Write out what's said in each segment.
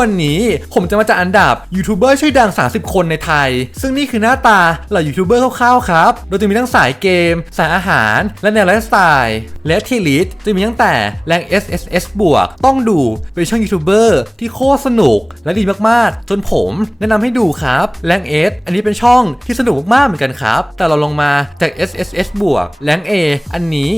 วันนี้ผมจะมาจัดอันดับยูทูบเบอร์ชื่อดัง 30 คนในไทย ซึ่งนี่คือหน้าตาเหล่ายูทูบเบอร์คร่าวๆครับ โดยจะมีทั้งสายเกม สายอาหาร และแนวไลฟ์สไตล์และทีลิสจะมีตั้งแต่แรง SSS บวกต้องดูเป็นช่องยูทูบเบอร์ที่โคตรสนุกและดีมากๆ จนผมแนะนำให้ดูครับแรง S อันนี้เป็นช่องที่สนุกมากๆเหมือนกันครับ แต่เราลงมาจาก SSS บวกแรง A อันนี้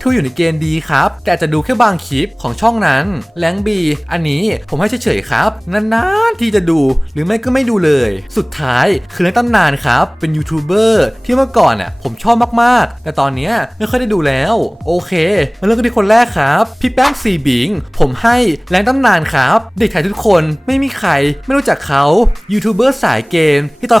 ทูอยู่ในเกณฑ์ดีครับ แต่จจะดูแค่บางคลิปของช่องนั้นแรง B อันนี้ผมให้เฉยๆครับนานๆที่จะดู หรือไม่ก็ไม่ดูเลย สุดท้ายคือเรื่องตำนานครับ เป็นยูทูบเบอร์ที่เมื่อก่อนอะผมชอบมากๆ แต่ตอนนี้ไม่ค่อยได้ดูแล้ว โอเค มาเริ่มกันที่คนแรกครับ พี่แป้งซีบิง ผมให้แรงตำนานครับ เด็กไทยทุกคนไม่มีใครไม่รู้จักเขายูทูบเบอร์สายเกม ที่ตอน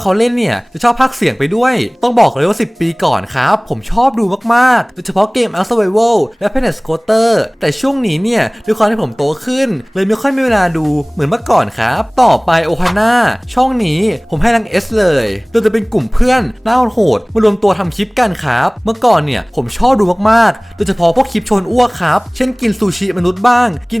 เขาเล่นเนี่ยจะชอบพากเสียงไปด้วย ต้องบอกเลยว่า 10 ปีก่อนครับ ผมชอบดูมากๆโดยเฉพาะเกม a r Survival และ Planet Scoter แต่ช่วงนี้เนี่ยด้วยความที่ผมโตขึ้น เลยไม่ค่อยมีเวลาดูเหมือนเมื่อก่อนครับ ต่อไปโอฮาน่าช่องนี้ผมให้รัง S เลยโดยจะเป็นกลุ่มเพื่อนหน้าโหดมารวมตัวทำคลิปกันครับ เมื่อก่อนเนี่ยผมชอบดูมากๆ โดยเฉพาะพวกคลิปชนอ้วกครับ เช่นกินซูชิมนุษย์บ้าง กิน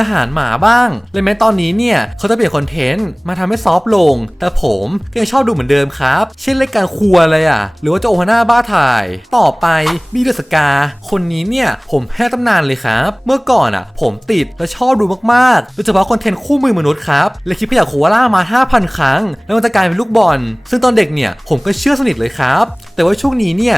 อาหารหมาบ้างและแม้ตอนนี้เนี่ยเขาจะเปลี่ยนคอนเทนต์มาทำให้ซอฟลง แต่ผมก็ยังชอบดูเหมือนเดิมครับ เช่นรายการครัวเลยอะ หรือว่าจะโอฮาน่าบ้าถ่าย ต่อไปบีเดอสกา คนนี้เนี่ยผมให้ตำนานเลยครับ เมื่อก่อนอะ ผมติดและชอบดูมากๆ โดยเฉพาะคอนเทนต์คู่มือมนุษย์ครับและคลิปขยะโคอาล่ามา 5,000 ครั้ง แล้วมันจะกลายเป็นลูกบอล ซึ่งตอนเด็กเนี่ยผมก็เชื่อสนิทเลยครับ แต่ว่าช่วงนี้เนี่ย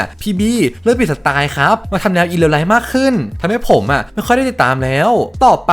พีบีเริ่มเปลี่ยนสไตล์ครับ มาทำแนวอีเลไลมากขึ้นทำให้ผมอะไม่ค่อยได้ติดตามแล้ว ต่อไป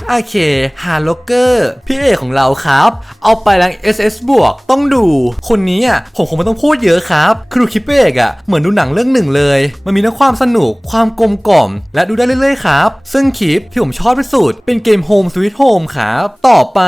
HRK h a r l o g e r พี่เอกของเราครับ เอาไปแรง SS บวกต้องดู คนนี้อะผมคงไม่ต้องพูดเยอะครับคือดูคลิปเอกอะเหมือนดูหนังเรื่องหนึ่งเลย มันมีทั้งความสนุกความกลมกล่อม และดูได้เรื่อยๆครับซึ่งคลิปที่ผมชอบที่สุดเป็นเกม Home Sweet Home ครับต่อไป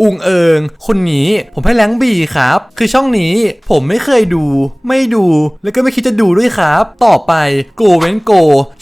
อุงเอิง คนนี้ผมให้แรงบีครับ คือช่องนี้ผมไม่เคยดู ไม่ดู แล้วก็ไม่คิดจะดูด้วยครับ ต่อไปโกเว้นโก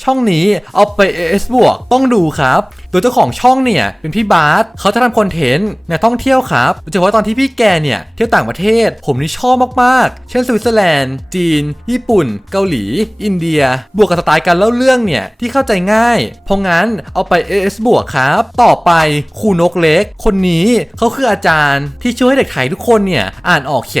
ช่องนี้เอาไป AS บวกต้องดูครับ โดยเจ้าของช่องเนี่ยเป็นพี่บาสเขาจะทำคอนเทนต์ในท่องเที่ยวครับโดยเฉพาะตอนที่พี่แกเนี่ยเที่ยวต่างประเทศ ผมนี่ชอบมากๆ เช่นสวิตเซอร์แลนด์ จีน ญี่ปุ่น เกาหลี อินเดีย บวกกับสไตล์การเล่าเรื่องเนี่ยที่เข้าใจง่าย เพราะงั้นเอาไป AS บวกครับ ต่อไปครูนกเล็ก คนนี้เขาคืออาจารย์ที่ช่วยให้เด็กไทยทุกคนเนี่ยอ่านออกเขี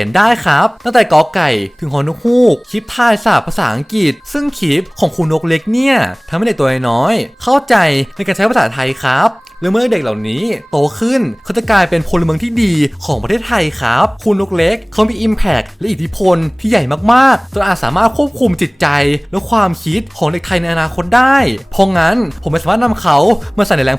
ยนได้ครับตั้งแต่กอไก่ถึงฮอนกฮูกคลิปทายศัพท์ภาษาอังกฤษ ซึ่งคลิปของครูนกเล็กเนี่ยทำให้เด็กตัวน้อยๆเข้าใจในการใช้ภาษาไทยครับ และเมื่อเด็กเหล่านี้โตขึ้นเขาจะกลายเป็นพลเมืองที่ดีของประเทศไทยครับ คุณนกเล็กเขามี Impact และอิทธิพลที่ใหญ่มากๆจนอาจสามารถควบคุมจิตใจ และความคิดของเด็กไทยในอนาคตได้เพราะงั้นผมไม่สามารถนำเขามาใส่ในแรง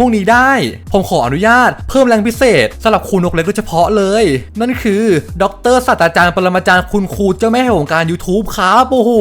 พวกนี้ได้ ผมขออนุญาตเพิ่มแรงพิเศษสำหรับคุณนกเล็กโดยเฉพาะเลย นั่นคือ ดรศาสตราจารย์ปรมาจารย์คุณครูเจ้าแม่แห่งวงการ YouTube ครับโอ้โห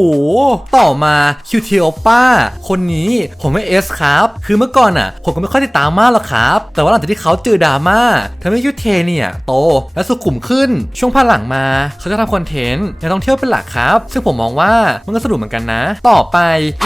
ต่อมาคิวเทโอป้าคนนี้ผมไม่เอสครับ คือเมื่อก่อนอะ ผมก็ไม่ค่อยติดตามมากหรอกครับ แต่ว่าหลังจากที่เขาเจอดราม่าทำให้ยูเทเนี่ยโตและสุขุมขึ้น ช่วงพันหลังมา เขาจะทำคอนเทนต์ในท่องเที่ยวเป็นหลักครับ ซึ่งผมมองว่ามันก็สนุกเหมือนกันนะ ต่อไป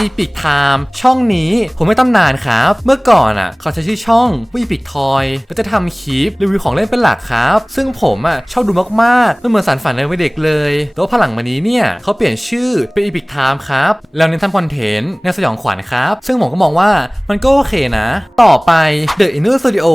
Epic Time ช่องนี้ผมไม่ตำนานครับ เมื่อก่อนอะเขาใช้ชื่อช่องว่า Epic Toy แล้วจะทำคลิปรีวิวของเล่นเป็นหลักครับ ซึ่งผมอะชอบดูมากๆมันเหมือนสารฝันในวัยเด็กเลยแต่ว่าพันหลังมานี้เนี่ยเขาเปลี่ยนชื่อเป็น Epic Time ครับแล้วเน้นทำคอนเทนต์แนวสยองขวัญครับ ซึ่งผมก็มองว่ามันก็โอเคนะ ต่อไป The Inner Studio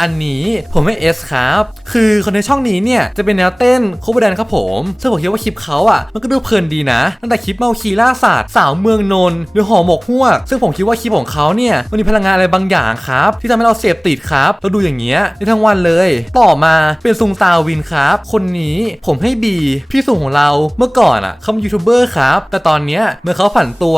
อันนี้ผมไม่ S ครับ คือคนในช่องนี้เนี่ย จะเป็นแนวเต้นโคเวอร์แดนครับผม ซึ่งผมคิดว่าคลิปเขาอะ มันก็ดูเพลินดีนะ ตั้งแต่คลิปเมาคีล่าสัตว์สาวเมืองนนหรือห่อหมกฮวซึ่งผมคิดว่าคลิปของเขาเนี่ยมันมีพลังงานอะไรบางอย่างครับ ที่ทำให้เราเสพติดครับเราดูอย่างเงี้ยได้ทั้งวันเลย ต่อมาเป็นซุงตาวินครับ คนนี้ผมให้บีพี่สุงของเราเมื่อก่อนอะเขาเป็นยูทูบเบอร์ครับแต่ตอนเนี้ยเมื่อเขาผันตัว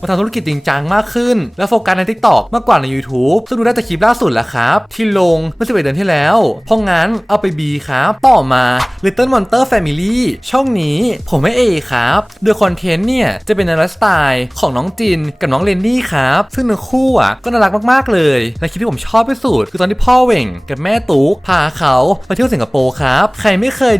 มาทำธุรกิจจริงจังมากขึ้น และโฟกัสใน TikTok มากกว่าใน YouTube ซึ่งดูได้แต่คลิปล่าสุดแหละครับที่ลงเมื่อ11เดือนที่แล้ว เพราะงั้นเอาไป B ครับต่อมา Little Monster Family ช่องนี้ผมให้ A ครับ โดยคอนเทนต์เนี่ย จะเป็นในไลฟ์สไตล์ของน้องจินกับน้องเลนนี่ครับ ซึ่งทั้งคู่อะก็น่ารักมากๆเลย และคลิปที่ผมชอบที่สุดคือตอนที่พ่อเว่งกับแม่ตุ๊กพาเขาไปเที่ยวสิงคโปร์ครับ ใครไม่เคย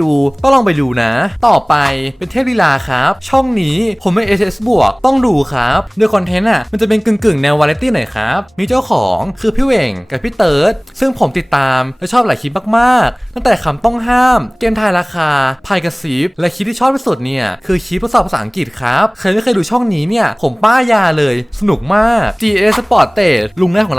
ดูก็ลองไปดูนะ ต่อไปเป็นเทพลีลาครับ ช่องนี้ผมให้ SS บวกต้องดูครับโดยคอนเทนต์อะมันจะเป็นกึ่งๆแนววาไรตี้หน่อยครับมีเจ้าของคือพี่เว่งกับพี่เติร์ดซึ่งผมติดตามและชอบหลายคลิปมากๆ ตั้งแต่คำต้องห้าม เกมทายราคาพายกระซิบและคลิปที่ชอบที่สุดเนี่ย คือคลิปทดสอบภาษาอังกฤษครับใครไม่เคยดูช่องนี้เนี่ย ผมป้ายาเลย สนุกมาก GA Sport t a g e ลุงแรกของ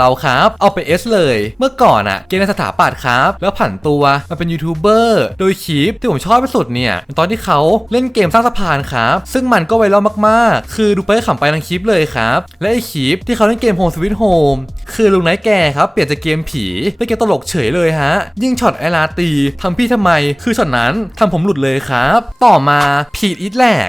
เราครับ เอาไป S เลย เมื่อก่อนอะเกมในสถาปัตย์ครับ แล้วผันตัวมาเป็นยูทูบเบอร์โดยคลิปที่ผมชอบที่สุดเนี่ยตอนที่เขาเล่นเกมสร้างสะพานครับซึ่งมันก็ไวรัลมากๆ คือดูไปขำไปทั้งคลิปเลยครับและไอคลิปที่เขาเล่นเกม Home Sweet Home คือลุงไนท์แกครับเปลี่ยนจากเกมผีเป็นเกมตลกเฉยเลยฮะ ยิ่งช็อตไอลาตีทำพี่ทำไม คือช็อตนั้นทำผมหลุดเลยครับ ต่อมาพีทอีทแลก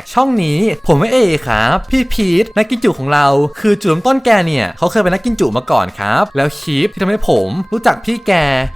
ช่องนี้ผมไม่เอครับ พี่พีทนักกินจุของเรา คือจุดเริ่มต้นแกเนี่ยเขาเคยเป็นนักกินจุมาก่อนครับ แล้วคลิปที่ทำให้ผมรู้จักพี่แก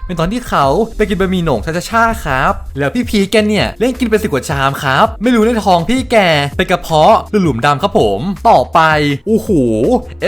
เป็นตอนที่เขาไปกินบะหมี่หน่งชาชาชาครับ แล้วพี่พีทแกเนี่ยเล่นกินเป็นสิบกว่าชามครับ ไม่รู้ในท้องพี่แกเป็นกระเพาะหรือหลุมดำครับผม ต่อไปโอ้โห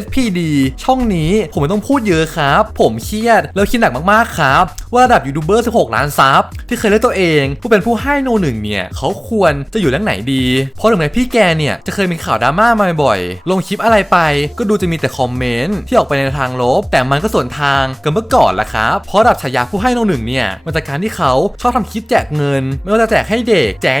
SPD ช่องนี้ผมไม่ต้องพูดเยอะครับ ผมเครียด แล้วคิดหนักมากๆครับ ว่าระดับยูทูบเบอร์ 16 ล้านซับที่เคยเรียกตัวเอง ผู้เป็นผู้ให้โนหนึ่งเนี่ยเขาควรจะอยู่เรื่องไหนดี เพราะถึงแม้พี่แกเนี่ยจะเคยมีข่าวดราม่ามาบ่อย ลงคลิปอะไรไปก็ดูจะมีแต่คอมเมนต์ที่ออกไปในทางลบ แต่มันก็ส่วนทางกับเมื่อก่อนละครับเพราะระดับฉายาผู้ให้โนหนึ่งเนี่ยมันจากการที่เขาชอบทำคลิปแจกเงิน ไม่ว่าจะแจกให้เด็กแจกใ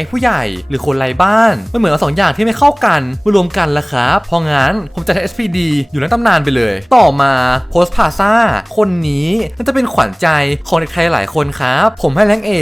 ห้ผู้ใหญ่หรือคนไร้บ้านมันเหมือนเอาสองอย่างที่ไม่เข้ากันมารวมกันละครับเพราะงั้นผมจะให้ SPD อยู่ในตำนานไปเลย ต่อมาโพสพาซาคนนี้น่าจะเป็นขวัญใจของเด็กไทยหลายคนครับ ผมให้แรงเอ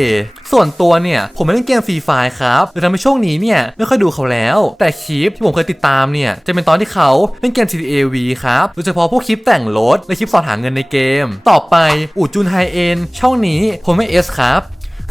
ส่วนตัวเนี่ย ผมไม่เล่นเกมฟรีไฟครับเลยทำให้ช่วงนี้เนี่ย ไม่ค่อยดูเขาแล้ว แต่คลิปที่ผมเคยติดตามเนี่ย จะเป็นตอนที่เขาเล่นเกม CTAV ครับโดยเฉพาะพวกคลิปแต่งรถและคลิปสอนหาเงินในเกม ต่อไปอูจุนไฮเอ็นช่องนี้ผมไม่เอสครับ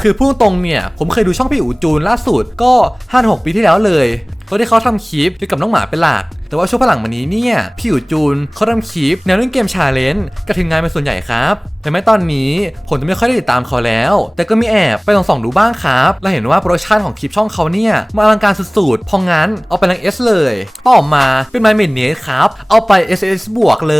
คือพูดตรงเนี่ย ผมเคยดูช่องพี่อูจูนล่าสุดก็5-6ปีที่แล้วเลย ตอนที่เขาทำคลิปเกี่ยวกับน้องหมาเป็นหลัก แต่ว่าช่วงพลังมานี้เนี่ย พี่อูจูนเขาทำคลิปแนวเล่นเกมชาเลนจ์กับทีมงานเป็นส่วนใหญ่ครับแต่แม้ตอนนี้ผมจะไม่ค่อยได้ติดตามเขาแล้ว แต่ก็มีแอบไปลองส่องดูบ้างครับ และเห็นว่าโปรดักชันของคลิปช่องเขาเนี่ยมาอลังการสุดๆพราะงั้นเอาไปรังเอสเลยต่อมาเป็นไมเมนเนสครับ เอาไป SS บวกเล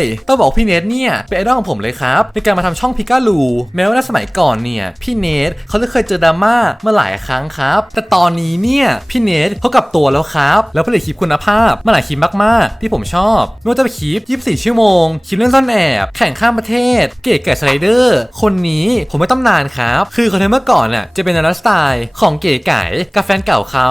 ย ต้องบอกพี่เนทเนี่ยเป็นไอดอลของผมเลยครับ ในการมาทำช่องพิกาลูแม้ว่าในสมัยก่อนเนี่ยพี่เนทเขาจะเคยเจอดราม่ามาหลายครั้งครับ แต่ตอนนี้เนี่ยพี่เนทเขากลับตัวแล้วครับ แล้วผลิตคลิปคุณภาพมาหลายคลิปมากๆ ที่ผมชอบไม่ว่าจะเป็นคลิป 24 ชั่วโมง คลิปเล่นซ่อนแอบ แข่งข้ามประเทศ เก๋ไก่สไลเดอร์ คนนี้ผมไม่ตำนานครับ คือคนที่เมื่อก่อนน่ะจะเป็นนักสไตล์ของเก๋ไก่กับแฟนเก่าเขา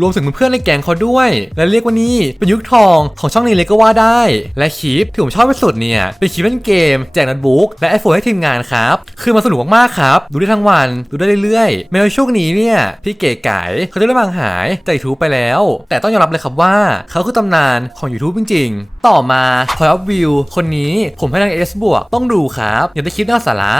รวมถึงเพื่อนในแก๊งเขาด้วย และเรียกว่านี่เป็นยุคทองของช่องนี้เลยก็ว่าได้ และคลิปที่ผมชอบที่สุดเนี่ยเป็นคลิปเล่นเกมแจกโน้ตบุ๊กและไอโฟนให้ทีมงานครับคือมันสนุกมากๆครับ ดูได้ทั้งวัน ดูได้เรื่อยๆแม้ว่าช่วงนี้เนี่ยพี่เก๋ไก่เขาจะได้บางหายจากยูทูไปแล้วแต่ต้องยอมรับเลยครับว่า เขาคือตำนานของ YouTube จริง ๆ ต่อมา Point of View คนนี้ผมให้ทาง S บวกต้องดูครับอย่าได้คลิปน่าสาระ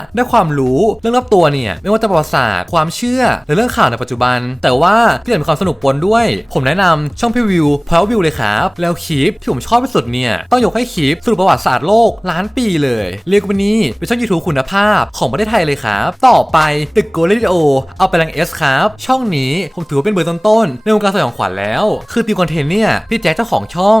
ได้ความรู้เรื่องรอบตัวเนี่ยไม่ว่าจะประวัติศาสตร์ความเชื่อหรือเรื่องข่าวในปัจจุบัน แต่ว่าที่อยากมีความสนุกปนด้วย ผมแนะนำช่องพี่วิว Point of View เลยครับแล้วคลิปที่ผมชอบที่สุดเนี่ยต้องยกให้คลิปสรุปประวัติศาสตร์โลกล้านปีเลย เรียกว่านี่เป็นช่อง YouTube คุณภาพของประเทศไทยเลยครับต่อไป The Go Radio เอาไปรัง S ครับช่องนี้ผมถือว่าเป็นเบอร์ต้นๆในวงการสยองขวัญแล้วคือตีคอนเทนต์เนี่ยพี่แจ๊คเจ้าของช่อง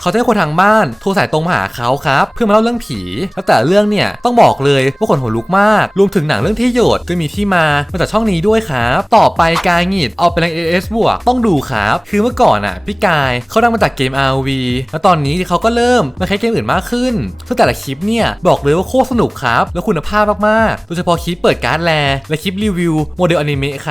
เขาจะให้คนทางบ้านโทรสายตรงมาหาเขาครับ เพื่อมาเล่าเรื่องผี แล้วแต่เรื่องเนี่ยต้องบอกเลยว่าคนหัวลุกมาก รวมถึงหนังเรื่องที่หยดก็มีที่มามาจากช่องนี้ด้วยครับ ต่อไปกายหงิดเอาไปรัง AS บวกต้องดูครับ คือเมื่อก่อนอะพี่กายเขาดังมาจากเกม RV แล้วตอนนี้เขาก็เริ่มมาใช้เกมอื่นมากขึ้นซึ่งแต่ละคลิปเนี่ยบอกเลยว่าโคตรสนุกครับแล้วคุณภาพมากๆโดยเฉพาะคลิปเปิดการ์ดแลและคลิปรีวิวโมเดลอนิเมะค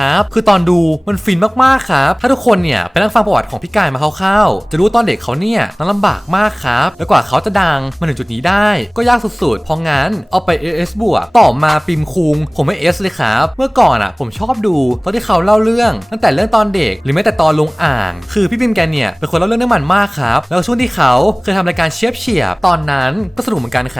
รับคือตอนดูมันฟินมากๆครับถ้าทุกคนเนี่ยไปนั่งฟังประวัติของพี่กายมาคร่าวๆ จะรู้ตอนเด็กเขาเนี่ยนั้นลำบากมากครับ แล้วกว่าเขาจะดังมาถึงจุดนี้ได้ ก็ยากสุดๆ เพราะงั้นเอาไป AS บวกต่อมาปิมคุง ผมไม่ S เลยครับ เมื่อก่อนอะ ผมชอบดูตอนที่เขาเล่าเรื่อง ตั้งแต่เรื่องตอนเด็กหรือแม้แต่ตอนลงอ่าง คือพี่ปิมแกเนี่ยเป็นคนเล่าเรื่องได้มันมากครับ แล้วช่วงที่เขาเคยทำรายการเชียบเฉียบตอนนั้นก็สนุกเหมือนกันค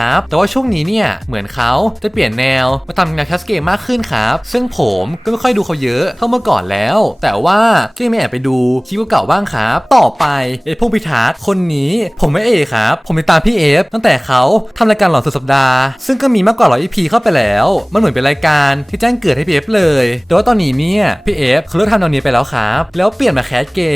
รับ แต่ว่าช่วงนี้เนี่ยเหมือนเขาจะเปลี่ยนแนวมาทำแนวแคสเกมมากขึ้นครับซึ่งผมก็ไม่ค่อยดูเขาเยอะเท่าเมื่อก่อนแล้ว แต่ว่าก็ยังไม่แอบไปดูคลิปเก่าบ้างครับ ต่อไปเอพงพิทักษ์คนนี้ผมไม่เอครับ ผมติดตามพี่เอฟตั้งแต่เขาทำรายการหลอนสุดสัปดาห์ ซึ่งก็มีมากกว่าร้อยอีพีเข้าไปแล้ว มันเหมือนเป็นรายการที่แจ้งเกิดให้พี่เอฟเลย แต่ว่าตอนนี้เนี่ยพี่เอฟเขาเลิกทำแนวนี้ไปแล้วครับ แล้วเปลี่ยนมาแคสเก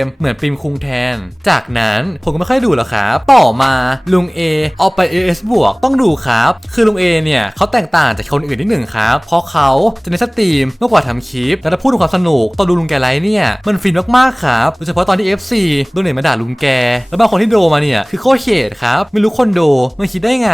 มเหมือนปิมคุงแทน จากนั้นผมก็ไม่ค่อยดูแล้วครับ ต่อมาลุงเอเอาไป AS บวกต้องดูครับ คือลุงเอเนี่ยเขาแตกต่างจากคนอื่นนิดหนึ่งครับ เพราะเขาจะในสตรีมมากกว่าทำคลิป แล้วถ้าพูดถึงความสนุกตอนดูลุงแกไลฟ์เนี่ยมันฟินมากๆครับ โดยเฉพาะตอนที่ FC โดนเนตมาด่าลุงแก แล้วบางคนที่โดมาเนี่ยคือโคตรเขตครับไม่รู้คนโดมันคิดได้ไง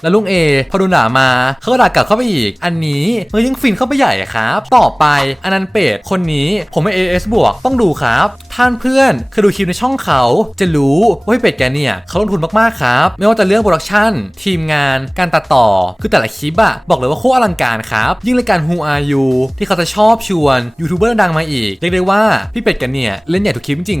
แล้วลุงเอพอโดนด่ามาเขาก็ด่ากลับเข้าไปอีก อันนี้มันยิ่งฟินเข้าไปใหญ่ครับ ต่อไปอันนันเป็ดคนนี้ผมให้ AS บวกต้องดูครับ ท่านเพื่อนเคยดูคลิปในช่องเขา จะรู้ว่าพี่เป็ดแกเนี่ยเขาลงทุนมากๆครับ ไม่ว่าจะเรื่องโปรดักชั่นทีมงานการตัดต่อคือแต่ละคลิปอะบอกเลยว่าโคตรอลังการครับยิ่งรายการ Who Are You ที่เขาจะชอบชวนยูทูบเบอร์ดังมาอีกเรียกได้ว่าพี่เป็ดแกันเนี่ยเล่นใหญ่ทุกคลิปจริง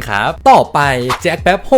ๆครับต่อไปแจ็คแป๊บโฮ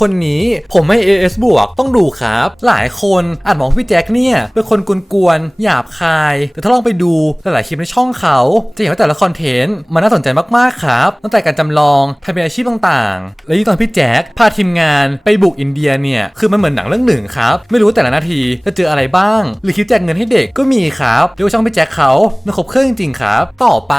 คนนี้ผมให้ AS บวกต้องดูครับ หลายคนอาจมองพี่แจ็คเนี่ย เป็นคนกวนๆหยาบคาย แต่ถ้าลองไปดูหลายๆคลิปในช่องเขา จะเห็นว่าแต่ละคอนเทนต์มันน่าสนใจมากๆครับ ตั้งแต่การจำลองทำเป็นอาชีพต่างๆ และยิ่งตอนพี่แจ็คพาทีมงานไปบุกอินเดียเนี่ย คือมันเหมือนหนังเรื่องหนึ่งครับ ไม่รู้แต่ละนาทีจะเจออะไรบ้าง หรือคลิปแจกเงินให้เด็กก็มีครับเรียวช่องพี่แจ็คเขามันครบเครื่องจริงๆครับ ต่อไป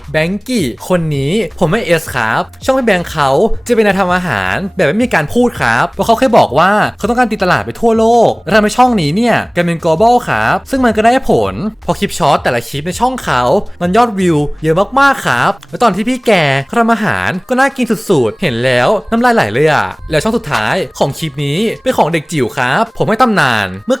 แบงกี้คนนี้ผมให้เอสครับ ช่องพี่แบงค์เขาจะเป็นนายทำอาหารแบบไม่มีการพูดครับเพราะเขาแค่บอกว่าเขาต้องการตีตลาดไปทั่วโลกและทำให้ช่องนี้เนี่ยกลายเป็น global ครับซึ่งมันก็ได้ผล พอคลิปช็อตแต่ละคลิปในช่องเขามันยอดวิวเยอะมากๆครับแล้วตอนที่พี่แกเขาทำอาหารก็น่ากินสุดๆ เห็นแล้วน้ำลายไหลเลยอะแล้วช่องสุดท้ายของคลิปนี้เป็นของเด็กจิ๋วครับ ผมให้ตำนาน เมื่อ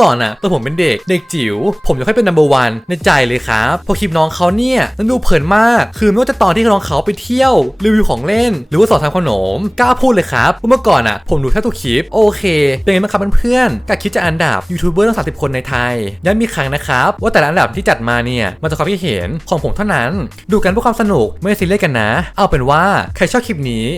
ก่อนอะตอนผมเป็นเด็กเด็กจิ๋วผมอยากให้เป็น number one ในใจเลยครับพอคลิปน้องเขาเนี่ยมันดูเพลินมาก คือไม่ว่าจะตอนที่น้องเขาไปเที่ยวรีวิวของเล่น หรือว่าสอนทำขนมกล้าพูดเลยครับว่าเมื่อก่อนอะผมดูแทบทุกคลิป โอเค เป็นไงบ้างครับเพื่อนๆกับคลิปจากอันดับยูทูบเบอร์ทั้ง30คนในไทยย้ำมีครั้งนะครับ ว่าแต่ละอันดับที่จัดมาเนี่ยมันจะความคิดเห็นของผมเท่านั้น ดูกันเพื่อความสนุกไม่ได้ซีเรียสกันนะ เอาเป็นว่าใครชอบคลิปนี้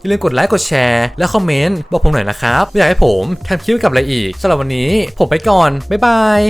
อย่าลืมกดไลค์กดแชร์และคอมเมนต์บอกผมหน่อยนะครับอยากให้ผมทำคลิปกับอะไรอีกสำหรับวันนี้ ผมไปก่อนบ๊ายบาย